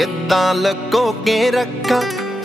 ਕਿੱਦਾਂ ਲਕੋ ਕੇ ਰੱਖਾਂ?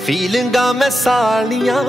ਫੀਲਿੰਗਾਂ ਮੈਂ ਸਾਲੀਆਂ।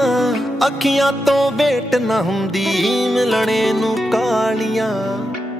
ਅੱਖੀਆਂ ਤੋਂ ਵੇਟ ਨਾ ਹੁੰਦੀ, ਮਿਲਣੇ ਨੂੰ ਕਾਲੀਆਂ।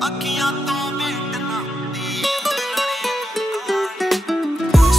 ਅੱਖੀਆਂ ਤੋਂ ਵੇਟ ਨਾ ਹੁੰਦੀ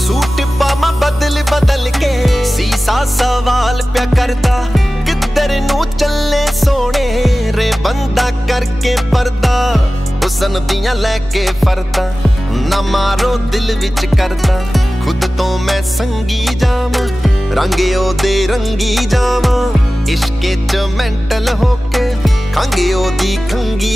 ਸੂਟ ਪਾਵਾਂ ਬਦਲ ਬਦਲ ਕੇ, ਸੀਸਾ ਸਵਾਲ ਪਿਆ ਕਰਦਾ। ਕਿੱਧਰ ਨੂੰ ਚੱਲੇ ਸੋਹਣੇ, ਰੇ ਬੰਦਾ ਕਰਕੇ ਪਰਦਾ। ਹੁਸਨ ਦੀਆਂ ਲੈ ਕੇ ਫਰਦਾ, ਨਾ ਮਾਰੋ ਦਿਲ ਵਿੱਚ ਕਰਦਾ। ਖੁਦ ਤੋਂ ਮੈਂ ਸੰਗੀ ਜਾਵਾਂ, ਰੰਗ ਉਹਦੇ ਰੰਗੀ ਜਾਵਾਂ। ਇਸ਼ਕੇ ਚ ਮੈਂਟਲ ਹੋ ਕੇ ਖੰਗੇ ਉਹਦੀ ਖੰਗੀ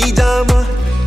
ਜਾਵਾਂ।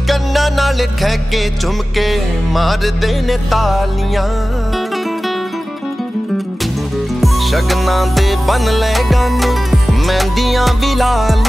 ਕੰਨਾਂ ਨਾਲ ਖਹਿ ਕੇ ਝੁਮ ਮਾਰਦੇ ਨੇ ਤਾਲੀਆਂ। ਸ਼ਗਨਾਂ ਦੇ ਬਨ ਲੈ ਗਾਨੂੰ, ਮਹਿੰਦੀਆਂ ਵੀ ਲਾਲ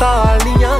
ਸਾਲੀਆਂ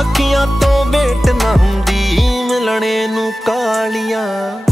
ਅੱਖੀਆਂ ਤੋਂ ਵੇਟ ਨਾ ਹੁੰਦੀ ਮਿਲਣੇ ਨੂੰ ਕਾਲੀਆਂ।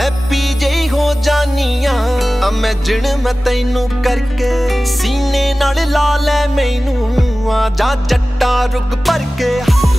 ਹੈਪੀ ਜਿਹੀ ਹੋ ਜਾਨੀਆਂ। ਆ ਮੈਂ ਜਿਣ ਮੈਂ ਤੈਨੂੰ ਕਰਕੇ, ਸੀਨੇ ਨਾਲ ਲਾ ਲੈ ਮੈਨੂੰ। ਆ ਜਾ ਜੱਟਾ ਰੁਕ ਭਰ ਕੇ,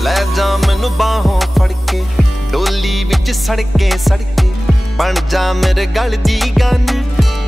ਲੈ ਜਾ ਮੈਨੂੰ ਬਾਹੋਂ ਫੜ ਕੇ। ਡੋਲੀ ਵਿੱਚ ਸੜਕੇ ਸੜਕੇ, ਬਣ ਜਾ ਮੇਰੇ ਗਲ ਦੀ ਗਾਨੀ।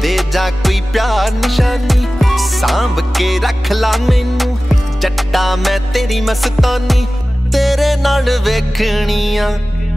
ਦੇ ਜਾ ਕੋਈ ਪਿਆਰ ਨਿਸ਼ਾਨੀ, ਸਾਂਭ ਕੇ ਰੱਖ ਲਾ ਮੈਨੂੰ। ਜੱਟਾ ਮੈਂ ਤੇਰੀ ਮਸਤਾਨੀ, ਤੇਰੇ ਨਾਲ ਵੇਖਣੀਆਂ,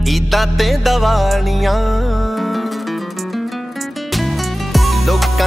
ਈਦਾਂ ਤੇ ਦਵਾਲੀਆਂ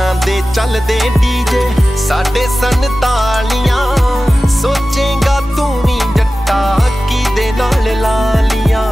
ਲੋਕਾਂ ਦੇ ਚੱਲਦੇ ਡੀਜੇ, ਸਾਡੇ ਸਨ ਤਾਲੀਆਂ ਸੋਚੇਗਾ ਤੂੰ ਵੀ ਜੱਟਾ ਕਿਦੇ ਨਾਲ ਲਾਲੀਆਂ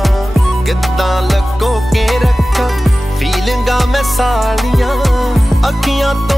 ਕਿੱਦਾਂ ਲੱਗੋ ਕੇ ਰੱਖਾਂ ਫੀਲਿੰਗਾਂ ਮੈਂ ਸਾਲੀਆਂ। ਅੱਖੀਆਂ ਤੋਂ